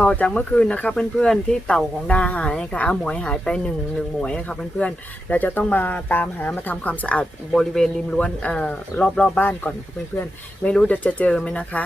ต่อจากเมื่อคืนนะคะเพื่อนๆที่เต่าของดาหายค่ะอาหมวยหายไปหนึ่งหนึ่งหมวยค่ะเพื่อนๆเราจะต้องมาตามหามาทำความสะอาดบริเวณริมรั้วเอ่อรอบๆบบ้านก่อนค่ะเพื่อนๆไม่รู้จะจะเจอไหมนะคะ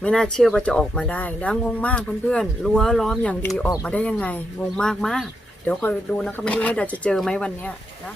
ไม่น่าเชื่อว่าจะออกมาได้แล้วงงมากเพื่อนๆรั้วล้อมอย่างดีออกมาได้ยังไง งงมากมากเดี๋ยวคอยดูนะคะเพื่อนๆว่าเราจะเจอไหมวันเนี้ยนะ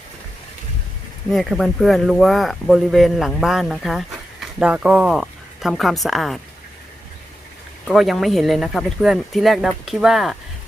เนี่ยค่ะเพื่อนๆรั้วบริเวณหลังบ้านนะคะ ดาก็ทำความสะอาด ก็ยังไม่เห็นเลยนะคะเพื่อนๆที่แรกดาคิดว่า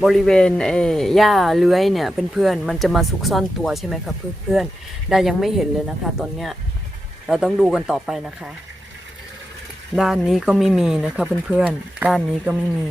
บริเวณเอ่อหญ้าเลื้อยเนี่ยเพื่อนๆมันจะมาซุกซ่อนตัวใช่ไหมครับเพื่อนๆดายังไม่เห็นเลยนะคะ ตอนเนี้ยเราต้องดูกันต่อไปนะคะ ด้านนี้ก็ไม่มีนะคะเพื่อนๆด้านนี้ก็ไม่มี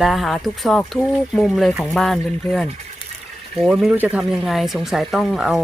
ดาหาทุกซอกทุกมุมเลยของบ้านเพื่อนๆโหไม่รู้จะทำยังไงสงสัยต้องเอา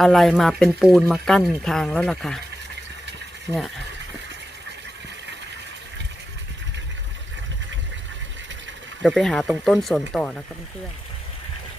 อะไรมาเป็นปูนมากั้นทางแล้วล่ะค่ะ เนี่ย เดี๋ยวไปหาตรงต้นสนต่อนะคะเพื่อน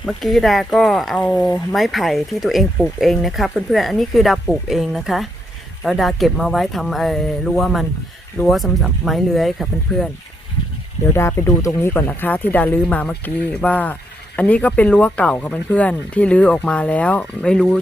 เมื่อกี้ดาก็เอาไม้ไผ่ที่ตัวเองปลูกเองนะคะเพื่อนๆอันนี้คือดาปลูกเองนะคะแล้วดาเก็บมาไว้ทำเอ่อรั้วมันรั้วสำหรับไม้เลื้อยค่ะเพื่อนๆเดี๋ยวดาไปดูตรงนี้ก่อนนะคะ ที่ดาลื้อมาเมื่อกี้ว่า อันนี้ก็เป็นรั้วเก่าค่ะเพื่อนๆที่ลื้อออกมาแล้ว ไม่รู้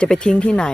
จะไปทิ้งที่ไหน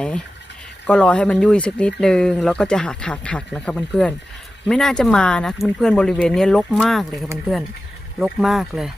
ก็รอให้มันยุ่ยสักนิดนึงแล้วก็จะหักหักหักนะคะเพื่อนๆไม่น่าจะมานะเพื่อนๆบริเวณนี้รกมากเลยค่ะเพื่อนๆ รกมากเลย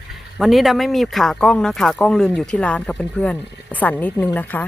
วันนี้ดาไม่มีขากล้องนะขากล้องลืมอยู่ที่ร้านค่ะเพื่อนๆ สั่นนิดนึงนะคะ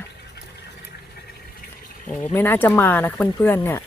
โอ้ไม่น่าจะมานะเพื่อนๆเนี่ย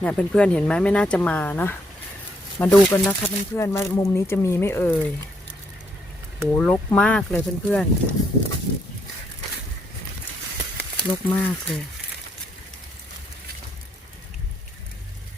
เนี่ยเพื่อนๆเห็นไหมไม่น่าจะมานะ มาดูกันนะคะเพื่อนๆว่ามุมนี้จะมีไม่เอ่ยโอ้รกมากเลยเพื่อนๆรกมากเลย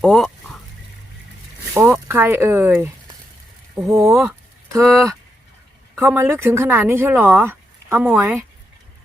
โอ้โอ้ใครเอ่ย โอ้โห เธอ เข้ามาลึกถึงขนาดนี้ใช่หรอเอาหมวย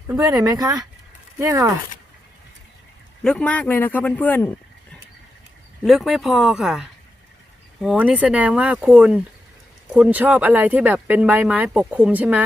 เพื่อนๆเห็นไหมคะเนี่ยค่ะ ลึกมากเลยนะคะเพื่อนๆลึกไม่พอค่ะโหนี่แสดงว่าคุณ คุณชอบอะไรที่แบบเป็นใบไม้ปกคลุมใช่ไหม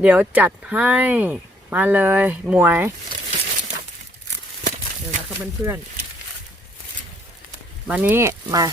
เดี๋ยวจัดให้มาเลยหมวย เดี๋ยวนะคะเพื่อนๆมานี่มา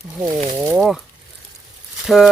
โอ้โห เธอ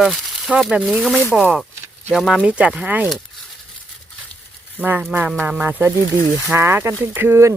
ชอบแบบนี้ก็ไม่บอก เดี๋ยวมามิจัดให้ มามามามาซะดีๆ หากันทั้งคืน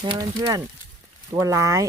เนี่ยเพื่อนๆตัวร้าย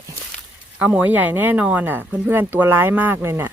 เอาหมวยใหญ่แน่นอนอะ เพื่อนๆตัวร้ายมากเลยเนี่ย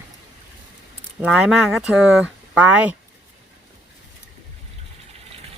ร้ายมากก็เธอไป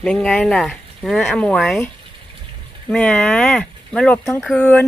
เป็นไงล่ะเอออาหมวยแหมมาหลบทั้งคืน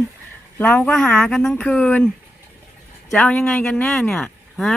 เราก็หากันทั้งคืน จะเอายังไงกันแน่เนี่ย ฮะ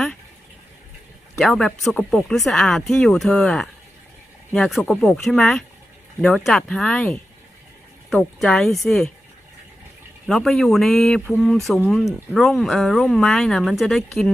จะเอาแบบสกปรกหรือสะอาดที่อยู่เธออะอยากสกปรกใช่ไหมเดี๋ยวจัดให้ ตกใจสิเราไปอยู่ในภูมิสมร่มเอ่อร่มไม้น่ะมันจะได้กิน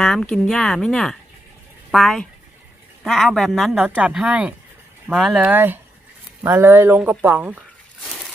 น้ำกินหญ้าไหมเนี่ย ไป ถ้าเอาแบบนั้นเดี๋ยวจัดให้ มาเลย มาเลยลงกระป๋อง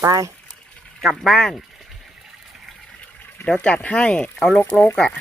ไป กลับบ้าน เดี๋ยวจัดให้เอาลกๆอะ่ะ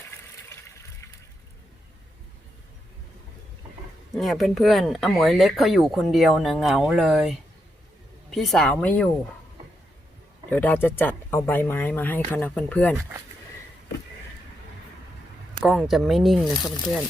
เนี่ยเพื่อนๆอหมวยเล็กเขาอยู่คนเดียวนะเหงาเลย พี่สาวไม่อยู่ เดี๋ยวดาจะจัดเอาใบไม้มาให้เขานะเพื่อนๆกล้องจะไม่นิ่งนะครับเพื่อน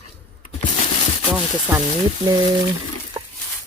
ๆกล้องจะสั่นนิดนึง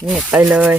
นี่ไปเลย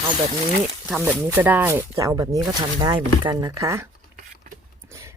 เอาแบบนี้ทำแบบนี้ก็ได้ จะเอาแบบนี้ก็ทำได้เหมือนกันนะคะ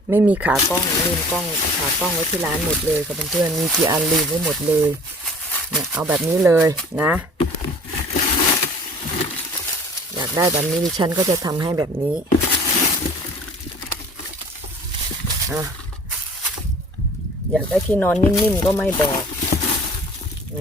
ไม่มีขากล้องลืมกล้องขากล้องไว้ที่ร้านหมดเลยค่ะเพื่อนๆมีกี่อันลืมไว้หมดเลยเนี่ยเอาแบบนี้เลยนะ อยากได้แบบนี้ดิฉันก็จะทำให้แบบนี้อะอยากได้ที่นอนนิ่มๆก็ไม่บอกแหม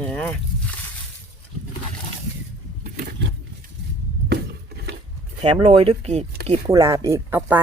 แถมโรยด้วยกีบกีบกุหลาบอีกเอาไป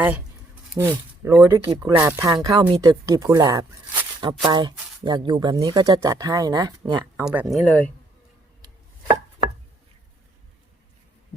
นี่ โรยด้วยกีบกุหลาบทางเข้ามีต่กีบกุหลาบ เอาไปอยากอยู่แบบนี้ก็จะจัดให้นะ เนี่ยเอาแบบนี้เลย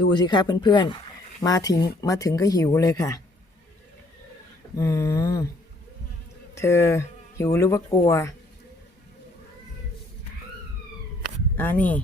ดูสิคะเพื่อนๆ มาถึงมาถึงก็หิวเลยค่ะ อืม เธอหิวหรือว่ากลัวอ่านี่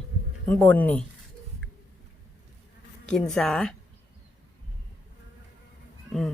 ข้างบนนี่ กินซะอืม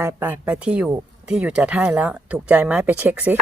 ไปไปไปที่อยู่ที่อยู่จัดให้แล้ว ถูกใจไหมไปเช็คสิ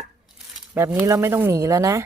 แบบนี้เราไม่ต้องหนีแล้วนะ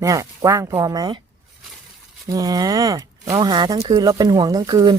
เนี่ย กว้างพอไหมเนี่ยเราหาทั้งคืนเราเป็นห่วงทั้งคืน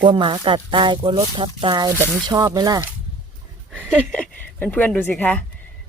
กลัวหมากัดตายกลัวรถทับตายแบบนี้ชอบไหมล่ะเพื่อนๆดูสิคะ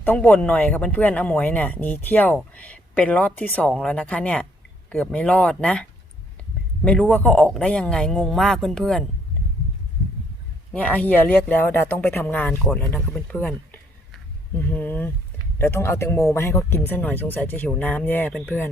ต้องบ่นหน่อยค่ะเพื่อนๆอาหมวยเนี่ยหนีเที่ยวเป็นรอบที่สองแล้วนะคะ เนี่ย เกือบไม่รอดนะ ไม่รู้ว่าเขาออกได้ยังไงงงมากเพื่อนๆ เนี่ยอาเฮียเรียกแล้ว ดาต้องไปทำงานก่อนแล้วนะคะเพื่อน อือหือเดี๋ยวต้องเอาแตงโมมาให้เขากินสักหน่อยสงสัยจะหิวน้ำแย่เพื่อน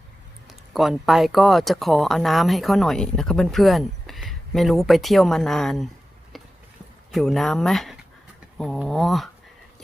ๆก่อนไปก็จะขอเอาน้ำให้เขาหน่อยนะคะเพื่อนๆไม่รู้ไปเที่ยวมานาน หิวน้ำไหมอ๋อ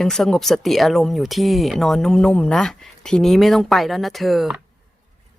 ยังสงบสติอารมณ์อยู่ที่นอนนุ่มๆนะ ทีนี้ไม่ต้องไปแล้วนะเธอ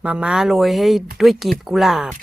มาม้าโรยให้ด้วยกีบกุหลาบ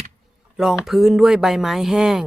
รองพื้นด้วยใบไม้แห้ง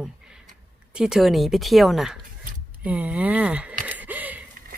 ที่เธอหนีไปเที่ยวน่ะ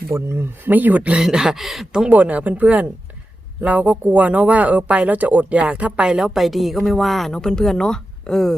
บ่นไม่หยุดเลยนะ ต้องบ่นเหรอเพื่อนๆ เราก็กลัวเนาะว่าเออไปแล้วจะอดอยาก ถ้าไปแล้วไปดีก็ไม่ว่าเนาะเพื่อนๆเนาะ เออ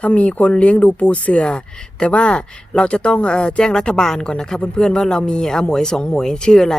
ถ้ามีคนเลี้ยงดูปูเสือ แต่ว่าเราจะต้องเออแจ้งรัฐบาลก่อนนะคะเพื่อนๆว่าเรามีอาหมวยสองหมวยชื่ออะไร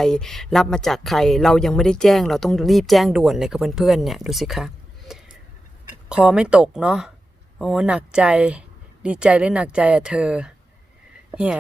รับมาจากใคร เรายังไม่ได้แจ้ง เราต้องรีบแจ้งด่วนเลยค่ะเพื่อนๆเนี่ยดูสิคะ คอไม่ตกเนาะ โอ้หนักใจ ดีใจหรือหนักใจอะเธอ เนี่ย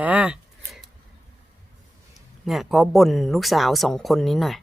เนี่ยขอบ่นลูกสาวสองคนนี้หน่อย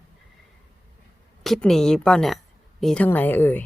คิดหนีป่ะเนี่ยหนีทางไหนเอ่ย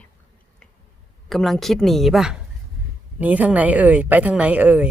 กำลังคิดหนีป่ะหนีทางไหนเอ่ย ไปทางไหนเอ่ย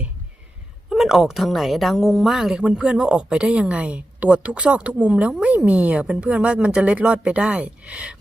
แล้วมันออกทางไหนดังงงมากเลยเพื่อนๆว่าออกไปได้ยังไง ตรวจทุกซอกทุกมุมแล้วไม่มีอะเพื่อนๆว่ามันจะเล็ดลอดไปได้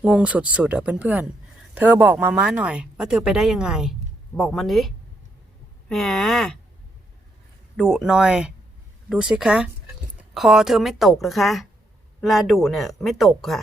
งงสุดๆอะเพื่อนๆเธอบอกมาม่าหน่อย ว่าเธอไปได้ยังไง บอกมันดิ แหมดุหน่อย ดูสิคะ คอเธอไม่ตกนะคะเวลาดุเนี่ย ไม่ตกค่ะ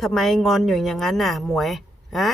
ทำไมงอนอยู่อย่างนั้นน่ะ หมวยฮะ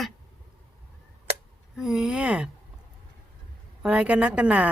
แหมอะไรกันนักกันหนา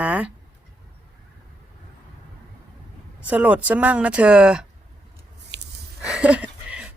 สลดซะมั่งนะเธอ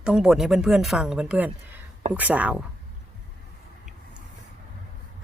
ต้องบ่นให้เพื่อนๆฟังเพื่อนๆลูกสาว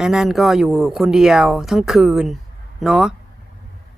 ไอ้นั่นก็อยู่คนเดียวทั้งคืน เนาะ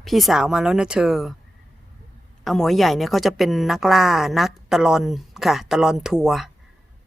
พี่สาวมาแล้วนะเธออาหมวยใหญ่เนี่ยเขาจะเป็นนักล่านักตะลอนค่ะตะลอนทัวร์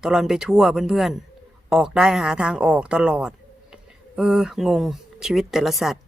ตะลอนไปทั่วเพื่อนๆ ออกได้หาทางออกตลอด เออ งงชีวิตแต่ละสัตว์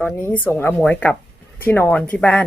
ตอนนี้ส่งอาหมวยกลับที่นอนที่บ้าน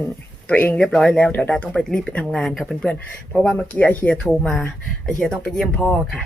ตัวเองเรียบร้อยแล้วเดี๋ยวดาต้องไปรีบไปทำงานค่ะเพื่อนๆ เพราะว่าเมื่อกี้ไอเฮียโทรมาไอเฮียต้องไปเยี่ยมพ่อค่ะ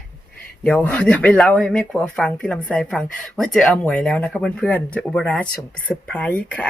เดี๋ยวเดี๋ยวไปเล่าให้แม่ครัวฟังพี่ลำไซฟัง ว่าเจออาหมวยแล้วนะคะเพื่อนๆเจะอุบราชส่งเซอร์ไพรส์ค่ะ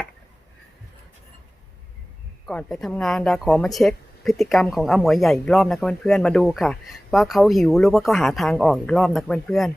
ก่อนไปทำงานดาขอมาเช็คพฤติกรรมของอาหมวยใหญ่อีกรอบนะคะเพื่อนๆมาดูค่ะ ว่าเขาหิวหรือว่าเขาหาทางออกอีกรอบนะคะเพื่อน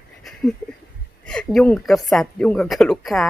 ๆยุ่งกับสัตว์ ยุ่งกับลูกค้า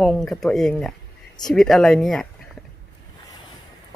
งงกับตัวเองเนี่ย ชีวิตอะไรเนี่ย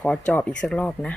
ขอจอบอีกสักรอบนะ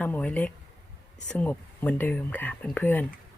อาหมวยเล็กสงบเหมือนเดิมค่ะเพื่อนๆ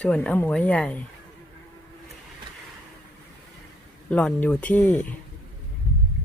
ส่วนอาหมวยใหญ่ หล่อนอยู่ที่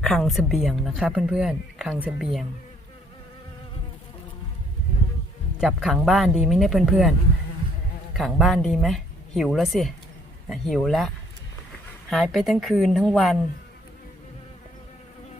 คลังเสบียงนะคะเพื่อนๆคลังเสบียง จับขังบ้านดีไหมเนี่ยเพื่อนๆ ขังบ้านดีไหมหิวแล้วสิหิวแล้วหายไปทั้งคืนทั้งวัน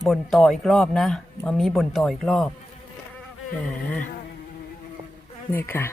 บ่นต่ออีกรอบนะมามีบ่นต่ออีกรอบอ่านี่ค่ะ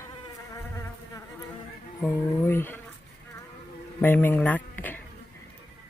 โอ้ยใบแมงลัก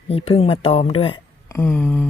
มีพึ่งมาตอมด้วย อืม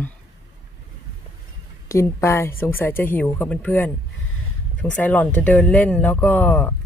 กินไปสงสัยจะหิวกับเพื่อนๆสงสัยหล่อนจะเดินเล่นแล้วก็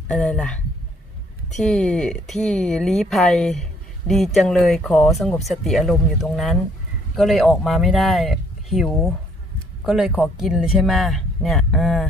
อะไรล่ะ ที่ที่ลี้ภัยดีจังเลยขอสงบสติอารมณ์อยู่ตรงนั้น ก็เลยออกมาไม่ได้ หิว ก็เลยขอกินเลยใช่ไหมเนี่ยอ่า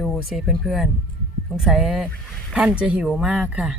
ดูสิเพื่อนๆสงสัยท่านจะหิวมากค่ะ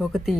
ปกติ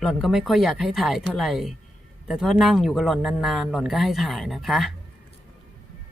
หล่อนก็ไม่ค่อยอยากให้ถ่ายเท่าไหร่ แต่ถ้านั่งอยู่กับหล่อนนานๆ หล่อนก็ให้ถ่ายนะคะ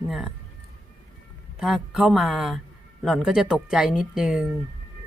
เนี่ยถ้าเข้ามาหล่อนก็จะตกใจนิดนึง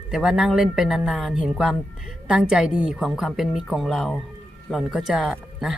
แต่ว่านั่งเล่นไปนานๆ เห็นความตั้งใจดีของความเป็นมิตรของเรา หล่อนก็จะนะ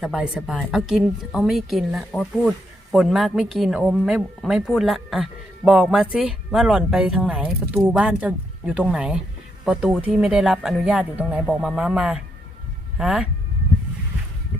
สบายสบายเอากิน เอาไม่กินละโอ้พูดป่นมากไม่กินอมไม่ไม่พูดละอะบอกมาสิว่าหล่อนไปทางไหน ประตูบ้านจะอยู่ตรงไหน ประตูที่ไม่ได้รับอนุญาตอยู่ตรงไหนบอกมามามาฮะ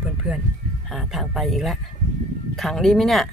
เพื่อนเพื่อนหาทางไปอีกแล้วขังดีไหมเนี่ย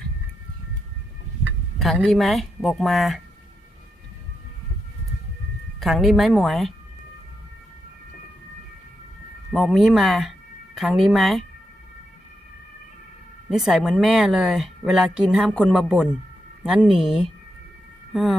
ขังดีไหมบอกมา ขังดีไหมหมวยบอกมีมาขังดีไหม นิสัยเหมือนแม่เลย เวลากินห้ามคนมาบ่น งั้นหนีฮะ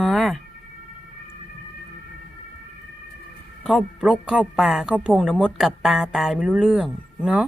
เข้าปลกเข้าป่าเข้าพงเดี๋ยวมดกัดตาตายไม่รู้เรื่อง เนาะ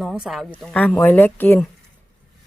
น้องสาวอยู่ตรงอะหมวยเล็กกิน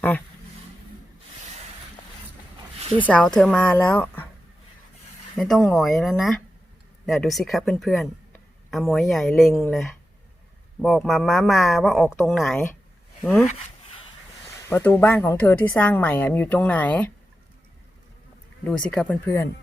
อะ พี่สาวเธอมาแล้ว ไม่ต้องหงอยแล้วนะ เดี๋ยวดูสิครับเพื่อนๆอะหมวยใหญ่เล็งเลย บอกมาม้ามาว่าออกตรงไหนหืประตูบ้านของเธอที่สร้างใหม่อะอยู่ตรงไหน ดูสิครับเพื่อนๆ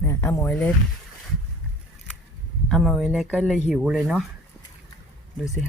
เนี่ยอมวยเล็กอมวยเล็กก็เลยหิวเลยเนาะดูสิ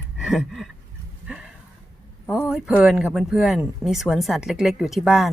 โอ้ยเพลินค่ะเพื่อนๆ มีสวนสัตว์เล็ก ๆ อยู่ที่บ้าน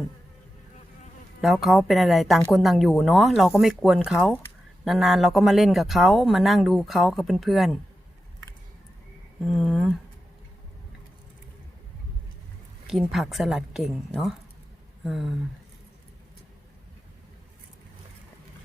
แล้วเขาเป็นอะไรต่างคนต่างอยู่เนาะเราก็ไม่กวนเขา นานๆ เราก็มาเล่นกับเขามานั่งดูเขากับเพื่อนๆอืมกินผักสลัดเก่งเนาะ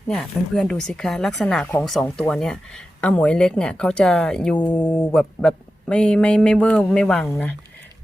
เนี่ยเพื่อนๆดูสิคะลักษณะของสองตัวเนี่ยอาหมวยเล็กเนี่ยเขาจะอยู่แบบแบบไม่ไม่ไม่เวอร์ไม่วังนะ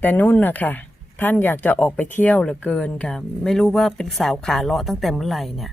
แต่นุ่นนะค่ะ ท่านอยากจะออกไปเที่ยวเหลือเกินค่ะ ไม่รู้ว่าเป็นสาวขาเลาะตั้งแต่เมื่อไหร่เนี่ย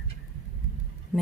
แหม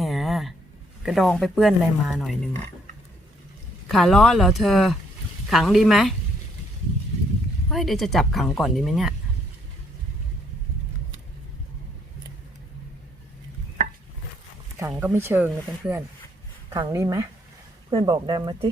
กระดองไปเปื้อนอะไรมาหน่อยนึงอะขาลาะเหรอเธอ ขังดีไหมเฮ้ยเดี๋ยวจะจับขังก่อนดีไหมเนี่ย ขังก็ไม่เชิงนะเพื่อนๆ ขังดีไหม เพื่อนบอกได้มาจิ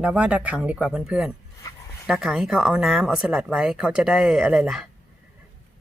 เราว่าดักขังดีกว่าเพื่อนๆ ดักขังให้เขาเอาน้ำเอาสลัดไว้เขาจะได้อะไรล่ะ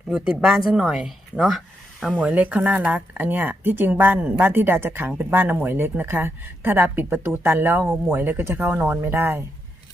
อยู่ติดบ้านสักหน่อยเนาะอาหมวยเล็กเขาน่ารัก อันเนี้ยที่จริงบ้านบ้านที่ดาจะขังเป็นบ้านอาหมวยเล็กนะคะ ถ้าดาปิดประตูตันแล้วหมวยเล็กก็จะเข้านอนไม่ได้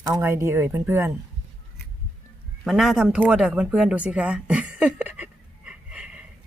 เอาไงดีเอ่ยเพื่อนๆ มันน่าทำโทษอะเพื่อนๆดูสิคะ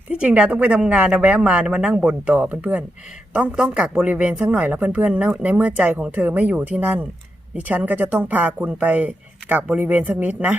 ที่จริงดาต้องไปทำงานนะแวะมานะมานั่งบ่นต่อเพื่อนๆ ต้องต้องกักบริเวณสักหน่อยแล้วเพื่อนๆในในเมื่อใจของเธอไม่อยู่ที่นั่น ดิฉันก็จะต้องพาคุณไปกักบริเวณสักนิดนะ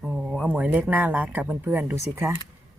โอ้เอาหมวยเล็กน่ารักกับเพื่อนๆดูสิคะ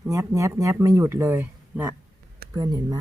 แนบแนบแนบไม่หยุดเลยนะเพื่อนเห็นไหม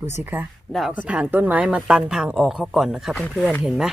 ดูสิคะดาวเอากระถางต้นไม้มาตันทางออกเขาก่อนนะคะเพื่อนๆเห็นไหม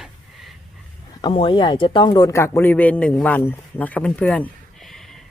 เอาหมวยใหญ่จะต้องโดนกักบริเวณหนึ่งวันนะคะเพื่อน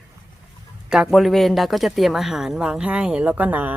ๆกักบริเวณดาก็จะเตรียมอาหารวางให้แล้วก็น้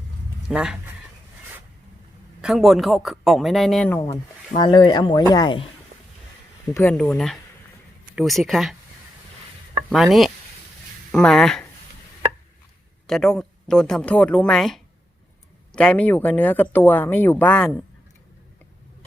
ำนะ ข้างบนเขาออกไม่ได้แน่นอน มาเลยเอาหมวยใหญ่ เพื่อนดูนะ ดูสิคะ มานี่มา จะโดนโดนทำโทษรู้ไหม ใจไม่อยู่กับเนื้อกับตัวไม่อยู่บ้าน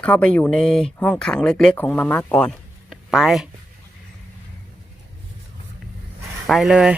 เข้าไปอยู่ในห้องขังเล็กๆของมาม่าก่อน ไป ไปเลย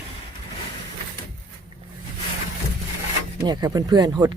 เนี่ยค่ะเพื่อนๆหด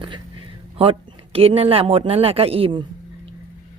หดกินนั่นแหละหมดนั่นแหละก็อิ่ม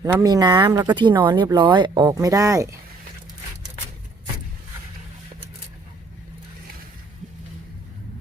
แล้วมีน้ำแล้วก็ที่นอนเรียบร้อยออกไม่ได้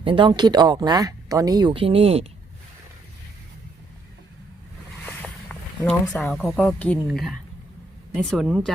ไม่ต้องคิดออกนะ ตอนนี้อยู่ที่นี่ น้องสาวเขาก็กินค่ะ ไม่สนใจ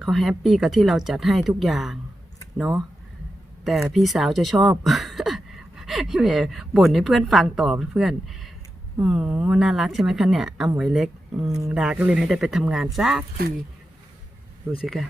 เขาแฮปปี้กับที่เราจัดให้ทุกอย่าง เนาะแต่พี่สาวจะชอบบ่นให้เพื่อนฟังต่อเพื่อน อืมน่ารักใช่ไหมคะเนี่ยอาหมวยเล็กอดาก็เลยไม่ได้ไปทำงานสักที ดูสิคะ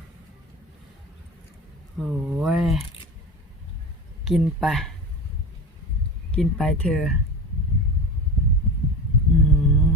โอ้ย กินไป กินไปเธอ อืม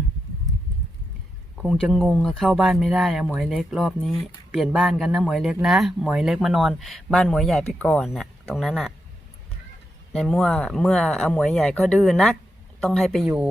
คงจะงงเข้าบ้านไม่ได้อะหมวยเล็กรอบนี้ เปลี่ยนบ้านกันนะหมวยเล็กนะ หมวยเล็กมานอน บ้านหมวยใหญ่ไปก่อนน่ะ ตรงนั้นน่ะ ในเมื่อเมื่ออาหมวยใหญ่เขาดื้อนัก ต้องให้ไปอยู่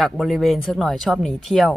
กักบริเวณสักหน่อยชอบหนีเที่ยว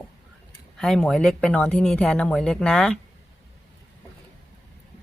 ให้หมวยเล็กไปนอนที่นี่แทนนะหมวยเล็กนะ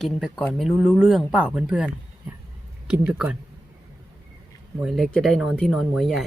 กินไปก่อนไม่รู้รู้เรื่องเปล่าเพื่อนๆกินไปก่อน หมวยเล็กจะได้นอนที่นอนหมวยใหญ่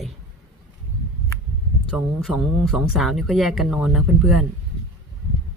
สองสองสองสาวนี่ก็แยกกันนอนนะเพื่อน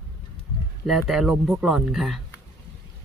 ๆ แล้วแต่อารมพวกหล่อนค่ะ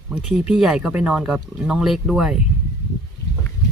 บางทีพี่ใหญ่ก็ไปนอนกับน้องเล็กด้วย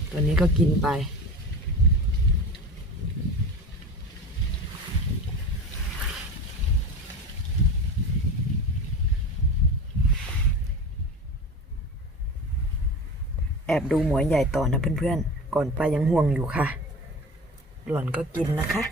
ตัวนี้ก็กินไป แอบดูหมวยใหญ่ต่อนะเพื่อนๆ ก่อนไปยังห่วงอยู่ค่ะ หล่อนก็กินนะคะ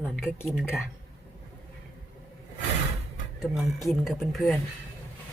หล่อนก็กินค่ะกำลังกินกับเพื่อน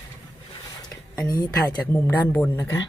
ๆ อันนี้ถ่ายจากมุมด้านบนนะคะ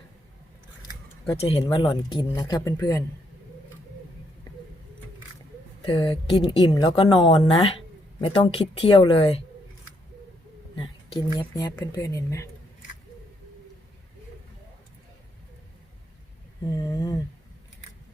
ก็จะเห็นว่าหล่อนกินนะคะเพื่อนๆ เธอกินอิ่มแล้วก็นอนนะ ไม่ต้องคิดเที่ยวเลยนะกินแยบๆเพื่อนๆเห็นไหม อืม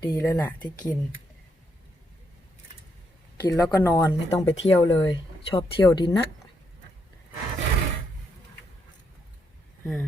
ดีแล้วล่ะ ที่กิน กินแล้วก็นอนไม่ต้องไปเที่ยวเลย ชอบเที่ยวดีนักอ่า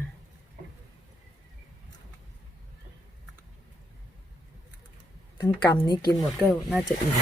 ทั้งกำนี้กินหมดก็น่าจะอิ่ม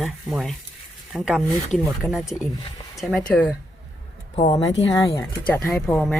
นะหมวย ทั้งกำนี้กินหมดก็น่าจะอิ่ม ใช่ไหมเธอ พอไหมที่ให้อะ ที่จัดให้พอไหม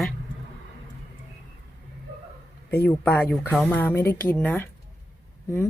อยู่ป่าอยู่เขามาไม่ได้กินนะหืม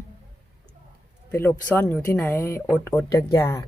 ไปหลบซ่อนอยู่ที่ไหน อดอดอยากอยาก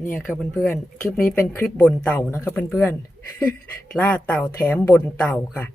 เนี่ยครับเพื่อนๆ คลิปนี้เป็นคลิปบนเต่านะครับเพื่อนๆ ล่าเต่าแถมบนเต่าค่ะ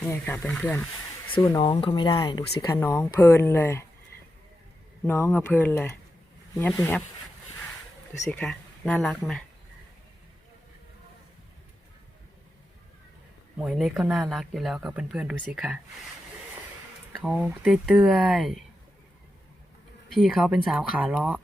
เนี่ยค่ะเพื่อนๆ สู้น้องเขาไม่ได้ ดูสิคะน้องเพลินเลย น้องอะเพลินเลยเงียบเงียบดูสิคะ น่ารักไหม หมวยเล็กก็น่ารักอยู่แล้วครับเพื่อนๆดูสิคะเขาเตื้อยๆพี่เขาเป็นสาวขาเลาะ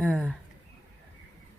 เออ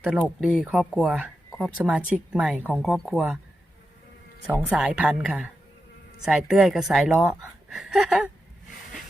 ตลกดีครอบครัว ครอบสมาชิกใหม่ของครอบครัวสองสายพันธุ์ค่ะ สายเตื้อยกับสายเลาะ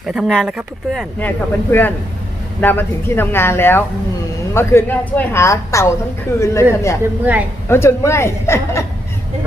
ไปทำงานแล้วครับเพื่อนๆเนี่ยครับเพื่อนๆดามาถึงที่ทำงานแล้วอืมเมื่อคืนก็ช่วยหาเต่าทั้งคืนเลยค่ะเนี่ยจะเมื่อยเอาจนเมื่อย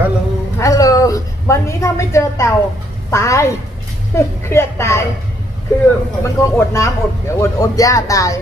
ฮัลโหล ฮัลโหล วันนี้ถ้าไม่เจอเต่าตาย เครียดตาย คือมันคงอดน้ำอดอดอดหญ้าตาย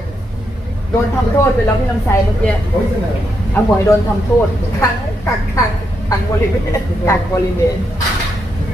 โดนทำโทษไปแล้วพี่ลำไส้เมื่อกี้อามเอาหมวยโดนทำโทษขังกักขังขังบริเวณกักบริเวณ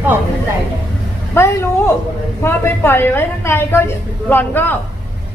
ออกขึ้นไหนไม่รู้ พอไปปล่อยไว้ข้างในก็หล่อนก็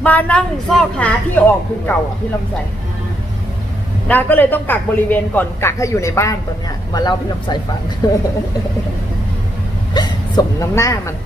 มานั่งซอกหาที่ออกคือเก่าอะพี่ลำไส้ ดาก็เลยต้องกักบริเวณก่อนกักให้อยู่ในบ้านตอนเนี้ยมาเล่าพี่ลำสายฟัง สมน้ำหน้ามัน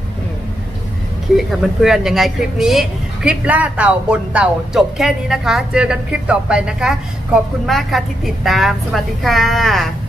ขี้ค่ะเพื่อนๆยังไงคลิปนี้ คลิปล่าเต่าบนเต่าจบแค่นี้นะคะ เจอกันคลิปต่อไปนะคะ ขอบคุณมากค่ะที่ติดตาม สวัสดีค่ะ